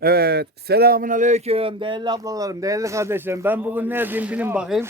Evet. Selamun aleyküm değerli ablalarım, değerli kardeşlerim. Ben bugün neredeyim bilin bakayım.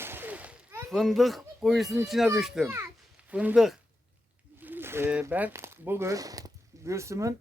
Fındık kuyusunun içine düştüm. Fındık. Ee, ben bugün Gülsüm'ün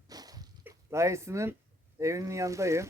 dayısının evinin yanındayım.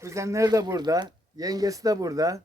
Kuzenleri de burada. Yengesi de burada.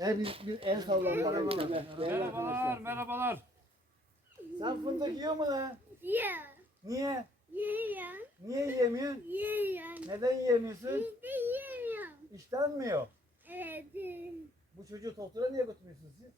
E biz bir el sallayalım. bakalım. Merhabalar, merhabalar. Sen fındık yiyor mu lan? Yeah, Niye? Yeah, Niye yemiyorsun? yeah. Neden yemiyorsun? Biz de yemiyorum. İşten mi yok? Evet. Bu çocuğu doktora niye götürmüyorsunuz siz?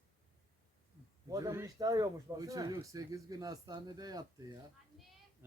Bu adamın iştahı yokmuş Bu baksana. çocuk 8 gün hastanede yattı ya.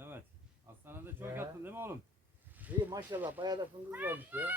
Evet. Hastanede çok Ya. yattın değil mi oğlum? İyi maşallah bayağı da fındık varmış ya.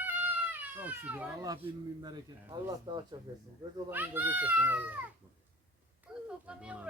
Çok şükür. Allah bin bin bereket versin. Allah daha çok versin. Göz olanın gözü çeksin valla.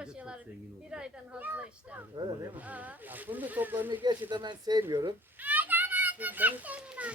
Uğraşıyorlar. Bir aydan fazla işte. Öyle değil mi? Aa, Ya fındık toplamayı gerçekten ben sevmiyorum. Ben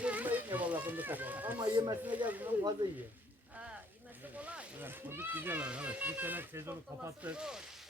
hoşuma gitmiyor valla fındık toplamak. Ama yemesine geldiğinden fazla yiyor. aa, yemesi kolay. Evet, fındık güzel var. Evet. Bu sene sezonu kapattık.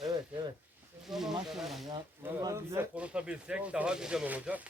Evet evet. İyi maşallah ya. Vallahi güzel. kurutabilsek daha güzel olacak.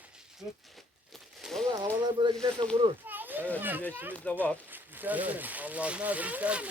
Valla havalar böyle giderse vurur. Evet, güneşimiz de var. Düşersin. Allah Bunlar düşersin.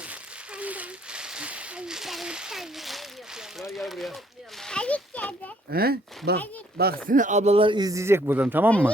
İyi yapıyorlar. gel buraya. He? Bak, bak seni ablalar izleyecek buradan tamam mı?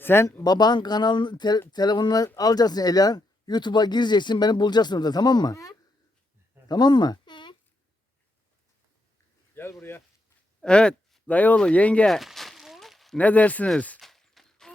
Sen baban kanalını te- telefonunu alacaksın Ela. YouTube'a gireceksin beni bulacaksın orada tamam mı? Tamam mı? Gel buraya. Evet dayıoğlu yenge ne dersiniz?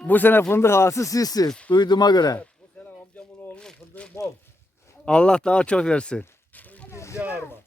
Bu sene fındık ağası sizsiz duyduğuma göre. Bu sene amcamın oğlunun fındığı bol. Allah daha çok versin. İkinci harman.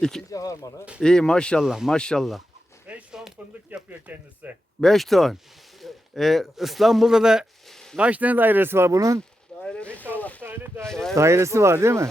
İki- ikinci harmanı. İyi maşallah maşallah. 5 ton fındık yapıyor kendisi. 5 ton. Ee, İstanbul'da da kaç tane dairesi var bunun? Daire 5 tane daire. Dairesi var değil mi?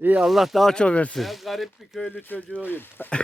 İyi Allah daha çok versin. Ben garip bir köylü çocuğuyum.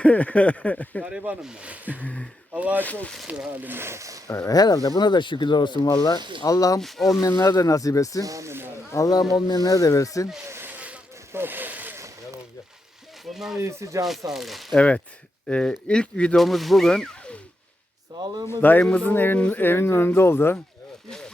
Garibanım ben. Allah'a çok şükür halimde. Evet, Herhalde buna da şükürler olsun valla. Allah'ım olmayanlara da nasip etsin. Amin abi. Allah'ım olmayanlara da versin. Bundan iyisi can sağlığı. Evet. Ee, ilk videomuz bugün Sağlığımız dayımızın evinin, evinin önünde oldu.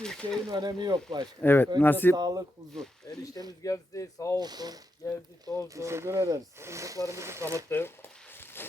Hiçbir şeyin önemi yok başka. Evet, Önce nasip- sağlık, huzur. Eniştemiz geldi sağ olsun. Geldi tozdu. Teşekkür ederiz. Fındıklarımızı tanıttı.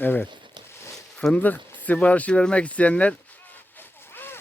Evet. Fındık siparişi vermek isteyenler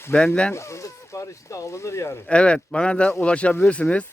benden Fındık siparişi de alınır yani. evet bana da ulaşabilirsiniz.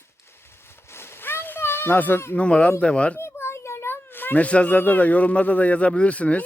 Nasıl numaram da var. Mesajlarda da yorumlarda da yazabilirsiniz.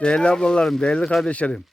Değerli ablalarım, değerli kardeşlerim.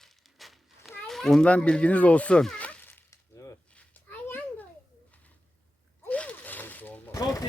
Bundan bilginiz olsun.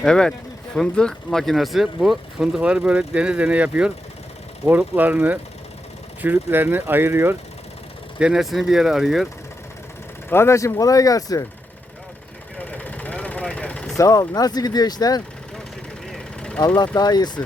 Evet, fındık makinesi bu fındıkları böyle dene dene yapıyor. Koruklarını, çürüklerini ayırıyor. Denesini bir yere arıyor. Kardeşim kolay gelsin. Teşekkür ederim. Sana da kolay gelsin. Sağ ol. Nasıl gidiyor işler? Allah daha iyisin.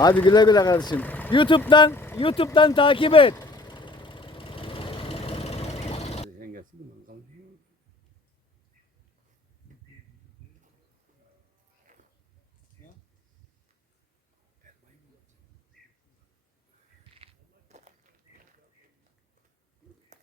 Hadi güle güle kardeşim. YouTube'dan YouTube'dan takip et.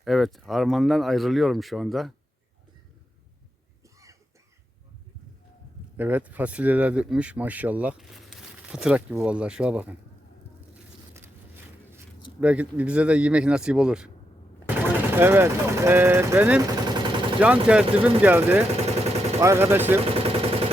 Evet, harmandan ayrılıyorum şu anda. Evet, fasulyeler dökmüş maşallah. Fıtırak gibi vallahi şuna bakın. Belki bize de yemek nasip olur. Evet, eee, benim can tertibim geldi. Arkadaşım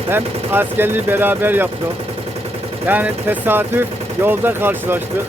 hem askerliği beraber yaptık. Yani tesadüf yolda karşılaştık.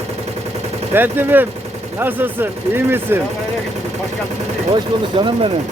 Tertibim nasılsın? İyi misin? Hoş bulduk canım benim.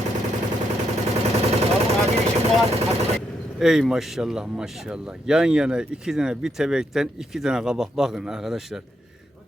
Ey maşallah maşallah. Yan yana iki tane bir tebekten iki tane kabak bakın arkadaşlar.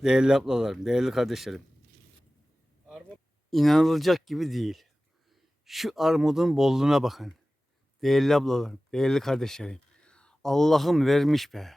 Değerli ablalarım, değerli kardeşlerim. İnanılacak gibi değil. Şu armudun bolluğuna bakın. Değerli ablalarım, değerli kardeşlerim. Allah'ım vermiş be.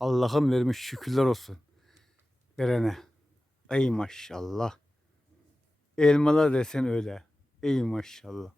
Allah'ım vermiş şükürler olsun. Verene. Ey maşallah. Elmalar desen öyle. Ey maşallah.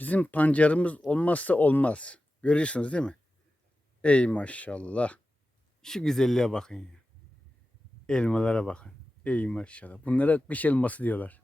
Bizim pancarımız olmazsa olmaz. Görüyorsunuz değil mi? Ey maşallah. Şu güzelliğe bakın ya. Elmalara bakın. Ey maşallah. Bunlara kış elması diyorlar.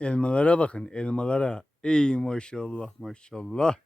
Elmalara bakın, elmalara. Ey maşallah maşallah.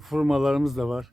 Furmalarımız da var.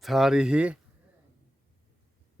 Tarihi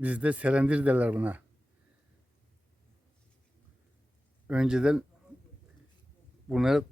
bizde serendir derler buna. Önceden buna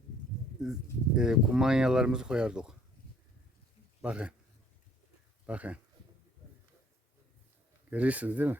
e, kumanyalarımızı koyardık. Bakın. Bakın. Görüyorsunuz değil mi?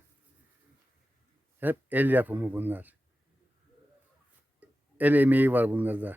Hep el yapımı bunlar. El emeği var bunlarda.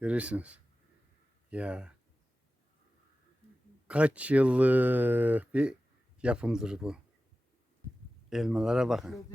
Görüyorsunuz. Ya. Kaç yıllık bir yapımdır bu. Elmalara bakın.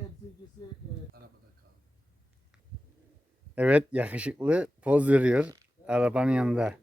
Evet yakışıklı poz veriyor arabanın yanında.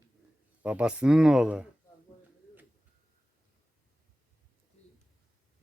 Babasının oğlu.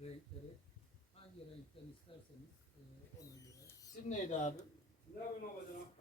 Renkleri hangi renkten isterseniz ona göre. Sizin neydi abi?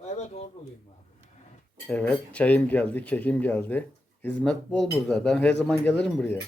Evet orduluyum abi. Evet çayım geldi, kekim geldi. Hizmet bol burada. Ben her zaman gelirim buraya.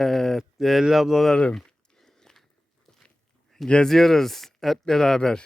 Evet değerli ablalarım. Geziyoruz hep beraber.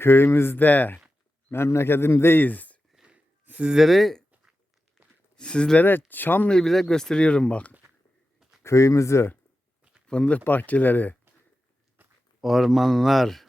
Köyümüzde, memleketimdeyiz. Sizleri sizlere Çamlı'yı bile gösteriyorum bak. Köyümüzü, fındık bahçeleri, ormanlar.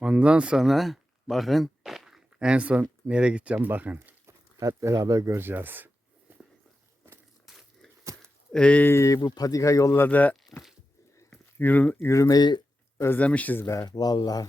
Ondan sonra bakın en son nereye gideceğim bakın. Hep beraber göreceğiz. Ey bu patika yollarda yürü- yürümeyi özlemişiz be vallahi.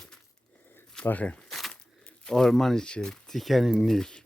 Bakın. Orman içi, dikenlik.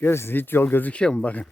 Görüyorsunuz hiç yol gözüküyor mu? Bakın.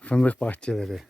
Fındık bahçeleri.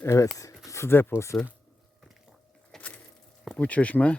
Evet, su deposu. Bu çeşme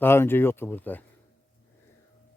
daha önce yoktu burada.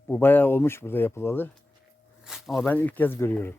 Bu bayağı olmuş burada yapılalı. Ama ben ilk kez görüyorum.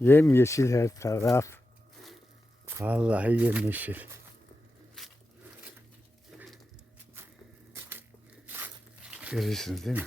Yem yeşil her taraf. Vallahi yem yeşil. Görüyorsunuz değil mi?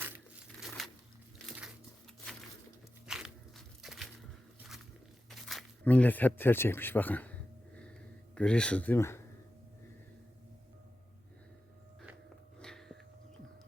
Millet hep tel çekmiş bakın. Görüyorsunuz değil mi?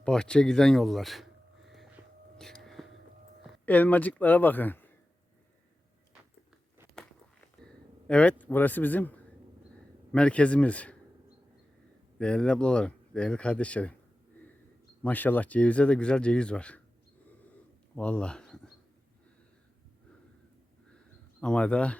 Bahçeye giden yollar. Elmacıklara bakın. Evet burası bizim merkezimiz. Değerli ablalarım, değerli kardeşlerim. Maşallah cevize de güzel ceviz var. Vallahi. Ama da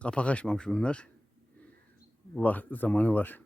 kapak açmamış bunlar. Var, zamanı var.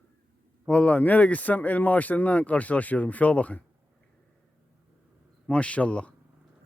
Vallahi nereye gitsem elma ağaçlarından karşılaşıyorum. Şuna bakın. Maşallah.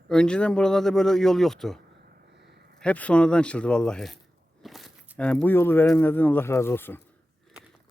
Önceden buralarda böyle yol yoktu. Hep sonradan açıldı vallahi. Yani bu yolu verenlerden Allah razı olsun.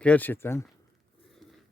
Gerçekten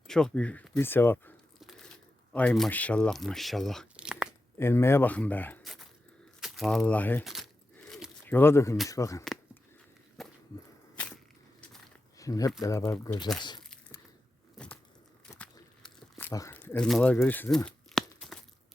çok büyük bir sevap. Ay maşallah maşallah. Elmeye bakın be. Vallahi yola dökülmüş bakın. Şimdi hep beraber göreceğiz. Bak elmalar görüyorsunuz değil mi?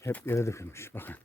Hep yere dökülmüş. Bakın.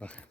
Bakın.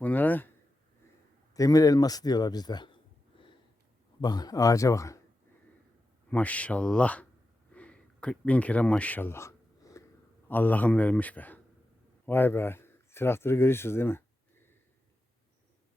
Bunlara demir elması diyorlar bizde. Bakın ağaca bakın. Maşallah. 40 bin kere maşallah. Allah'ım vermiş be. Vay be. Traktörü görüyorsunuz değil mi?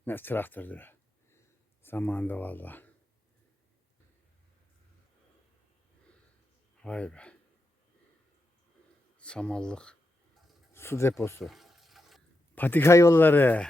Ne traktördü be. Zamanında vallahi. Vay be. Samallık. Su deposu. Patika yolları.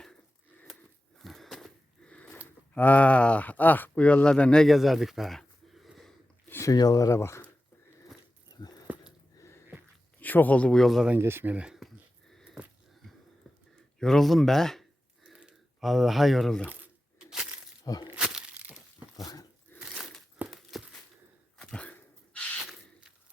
Ah ah bu yollarda ne gezerdik be. Şu yollara bak. Çok oldu bu yollardan geçmeli. Yoruldum be. Vallahi yoruldum. Oh. Bak. Bak.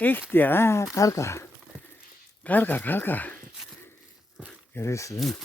İşte ha karga. Karga karga. Görüyorsunuz değil mi?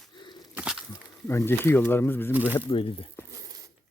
Önceki yollarımız bizim bu hep böyleydi.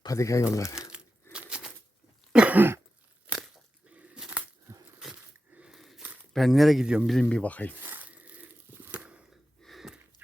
Patika yolları. ben nereye gidiyorum bilin bir bakayım.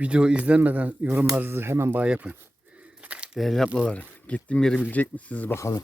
Video izlenmeden yorumlarınızı hemen bana yapın. Değerli ablalarım. Gittiğim yeri bilecek misiniz bakalım.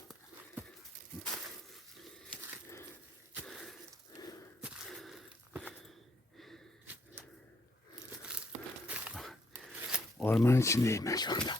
Ormanın içindeyim ben şu anda.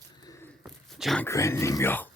Can güvenliğim yok.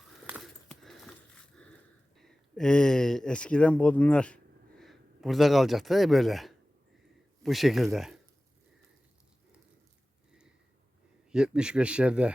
Ee, eskiden bu odunlar burada kalacaktı ya böyle. Bu şekilde. 75'lerde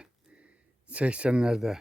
80'lerde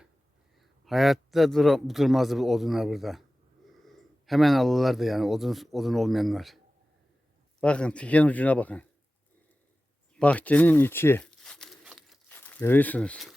hayatta dur durmazdı bu odunlar burada. Hemen alırlardı yani odun odun olmayanlar. Bakın tiken ucuna bakın. Bahçenin içi. Görüyorsunuz.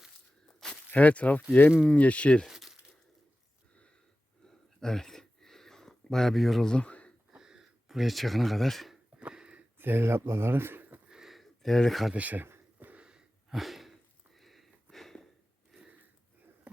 Her taraf yemyeşil. Evet. Bayağı bir yoruldum. Buraya çıkana kadar. Değerli ablalarım. Değerli kardeşlerim.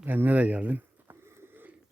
Ben nereye geldim?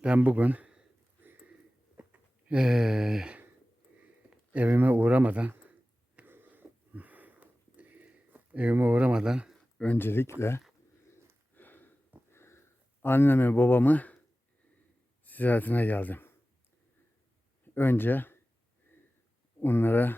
Ben bugün eee, evime uğramadan evime uğramadan öncelikle annemi babamı ziyaretine geldim. Önce onlara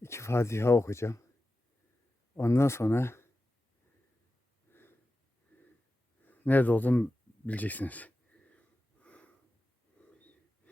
iki Fatiha okuyacağım. Ondan sonra nerede olduğumu bileceksiniz.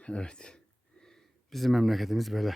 Evet. Bizim memleketimiz böyle.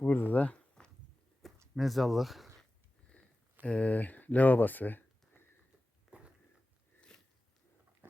Burada da mezarlık, eee lavabası,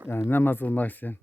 yani namaz kılmak için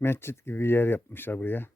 mescit gibi bir yer yapmışlar buraya.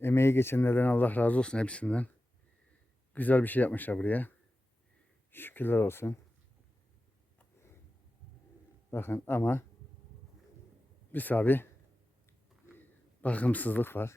Emeği geçenlerden Allah razı olsun hepsinden. Güzel bir şey yapmışlar buraya. Şükürler olsun. Bakın ama bir sabi bakımsızlık var.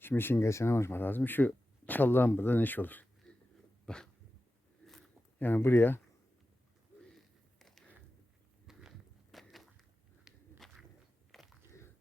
Şimdi işin geçene lazım. Şu çalıların burada ne iş olur? Yani buraya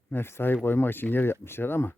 mefsayı koymak için yer yapmışlar ama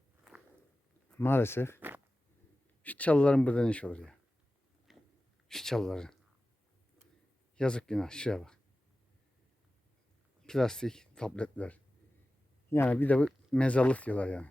maalesef şu çalıların burada ne iş olur ya? Şu çalıların. Yazık günah. Şuraya bak. Plastik tabletler. Yani bir de bu mezarlık diyorlar yani.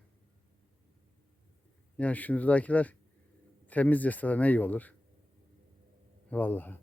Yani şuradakiler temiz yasalar ne iyi olur. Vallahi.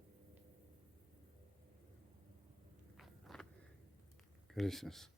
Görüyorsunuz.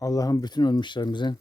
Allah'ın bütün ölmüşlerimizin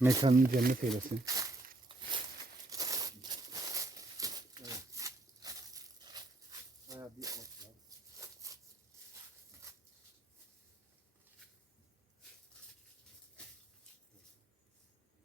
mekanını cennet eylesin. Bayağı bir ot var.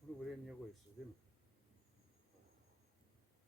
Bunu buraya niye koyuyorsunuz değil mi?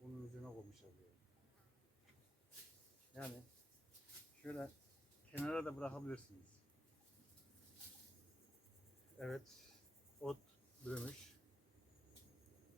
Bunun üzerine koymuşlar buraya. Yani şöyle kenara da bırakabilirsiniz. Evet. Ot bürümüş.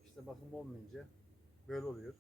İşte bakım olmayınca böyle oluyor.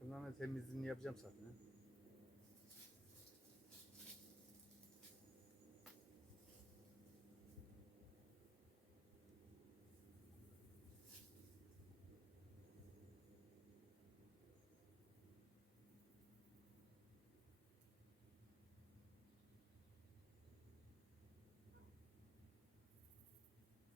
Bunların temizliğini yapacağım zaten.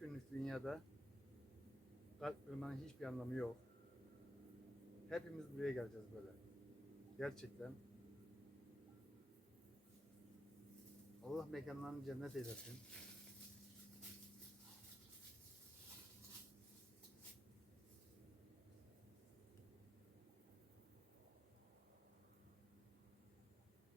Günlük dünyada kalp kırmanın hiçbir anlamı yok. Hepimiz buraya geleceğiz böyle. Gerçekten. Allah mekanlarını cennet eylesin.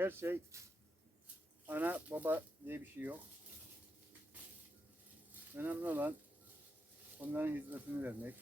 Her şey ana baba diye bir şey yok. Önemli olan onların hizmetini vermek.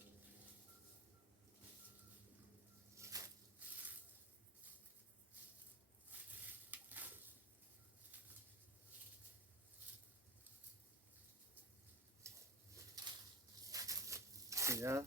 Ya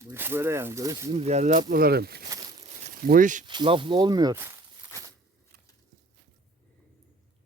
bu iş böyle yani. Görüyorsunuz değerli ablalarım. Bu iş laflı olmuyor.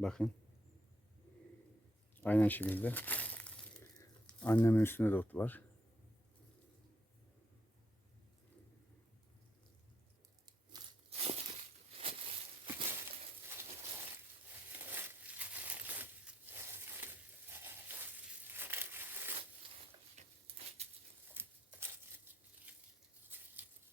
Bakın. Aynen şekilde. Annemin üstünde de ot var.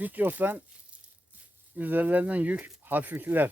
Hiç yoksan üzerlerinden yük hafifler.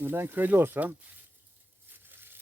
Ben köylü olsam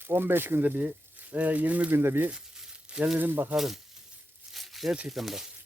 15 günde bir veya 20 günde bir gelirim bakarım. Gerçekten bak.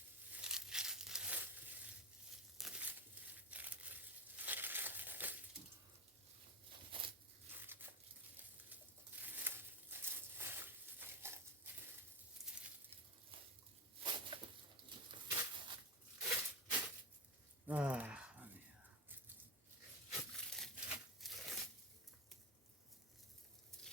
Ah.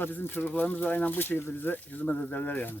İnşallah bizim çocuklarımız da aynen bu şekilde bize hizmet ederler yani.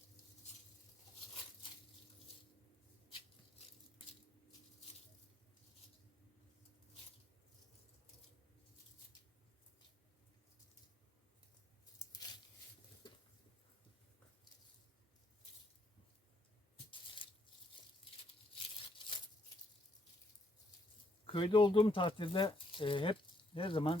Köyde olduğum takdirde e, hep her zaman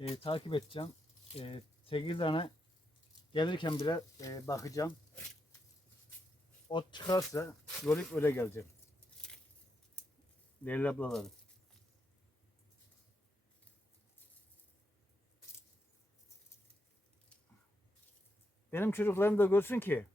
e, takip edeceğim. E, Tekirdağ'a gelirken bile e, bakacağım. Ot çıkarsa yolup öyle geleceğim. Değerli ablalarım. Benim çocuklarım da görsün ki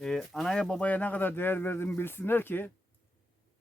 e, anaya babaya ne kadar değer verdiğimi bilsinler ki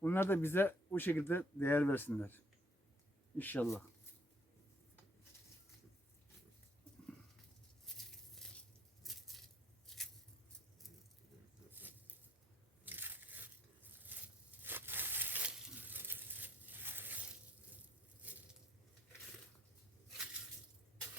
bunlar da bize bu şekilde değer versinler. İnşallah.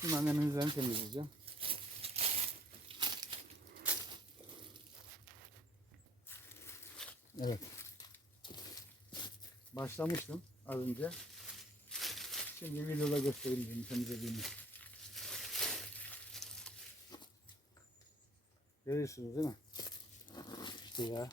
Şimdi annemin üzerini temizleyeceğim. Evet. Başlamıştım az önce. Şimdi videoda göstereyim benim temizlediğimi. Görüyorsunuz değil mi? İşte ya.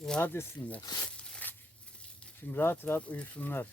Rahat etsinler. Şimdi rahat rahat uyusunlar.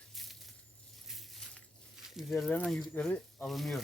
Üzerlerinden yükleri alınıyor.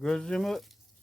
Gözlüğümü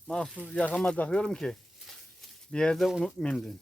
mahsus yakama takıyorum ki bir yerde unutmayayım dedim.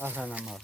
Ah anam ah.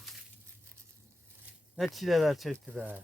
Ne çileler çekti be.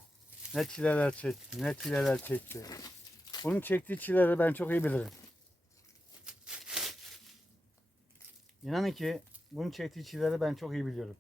Ne çileler çekti, ne çileler çekti. Bunun çektiği çileleri ben çok iyi bilirim. İnanın ki bunun çektiği çileleri ben çok iyi biliyorum.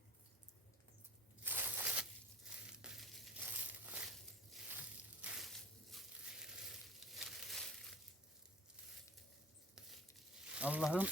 Allah'ım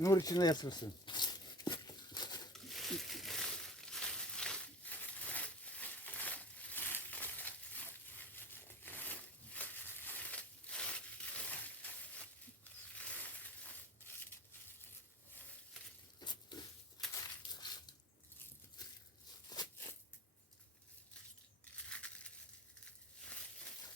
nur içinde yatırsın.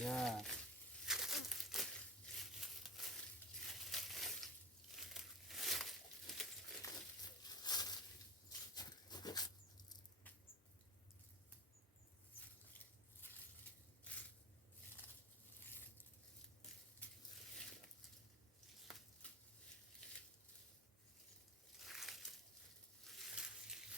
Ya.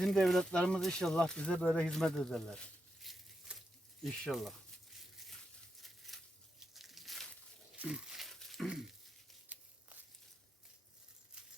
Bizim de evlatlarımız inşallah bize böyle hizmet ederler. İnşallah.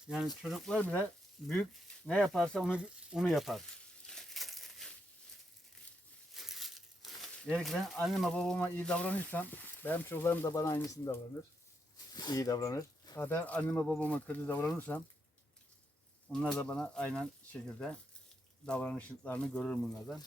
Yani çocuklar bile büyük ne yaparsa onu onu yapar. Ki ben anneme babama iyi davranırsam benim çocuklarım da bana aynısını davranır. İyi davranır. Ha anneme babama kötü davranırsam onlar da bana aynen şekilde davranışlarını görür bunlardan.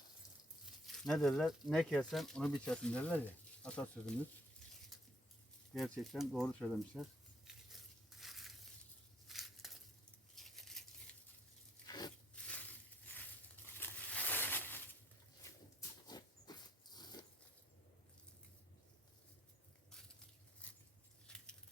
Ne derler? Ne kersen onu biçersin derler ya. Atasözümüz. Gerçekten doğru söylemişler.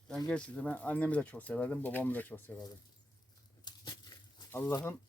Ben gerçekten ben annemi de çok severdim, babamı da çok severdim. Allah'ım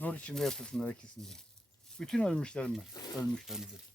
nur içinde yatırsınlar ikisini de. Bütün ölmüşlerimi, ölmüşlerimizi.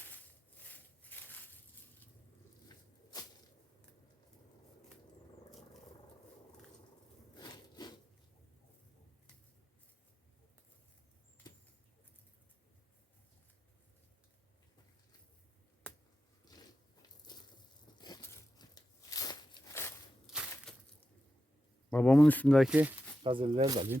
Babamın üstündeki gazelleri de alayım.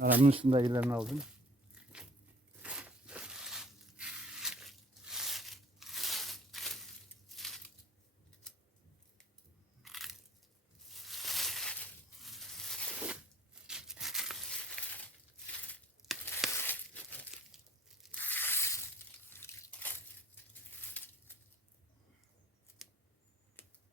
Anamın üstündekilerini aldım.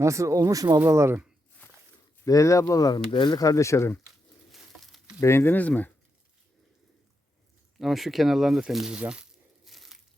Nasıl olmuşum ablalarım? Değerli ablalarım, değerli kardeşlerim. Beğendiniz mi? Ama şu kenarlarını da temizleyeceğim.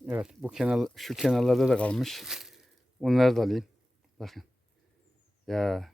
Evet, bu kenar şu kenarlarda da kalmış. Onları da alayım. Bakın. Ya.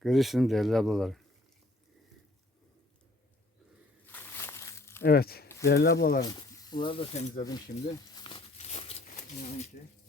Görürsünüz değerli ablalarım. Evet, değerli ablalarım. Bunları da temizledim şimdi. Bunlarınki.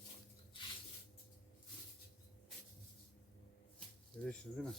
Görüyorsunuz değil mi?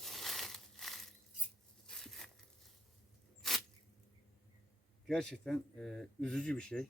Gerçekten e, üzücü bir şey.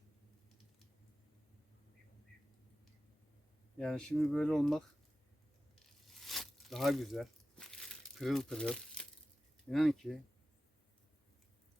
Yani şimdi böyle olmak daha güzel. Pırıl pırıl. İnanın ki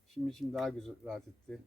şimdi şimdi daha güzel rahat etti.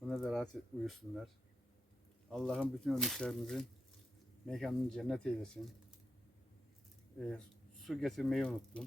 Buna da rahat uyusunlar. Allah'ın bütün ölmüşlerimizin mekanını cennet eylesin. E, su getirmeyi unuttum.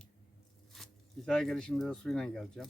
Bir daha gelişimde de suyla geleceğim.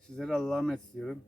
Sizlere Allah'a emanet diyorum.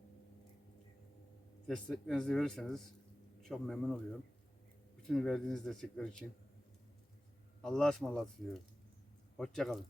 Desteklerinizi verirseniz çok memnun oluyorum. Bütün verdiğiniz destekler için. Allah'a ısmarladık diyorum. Hoşçakalın.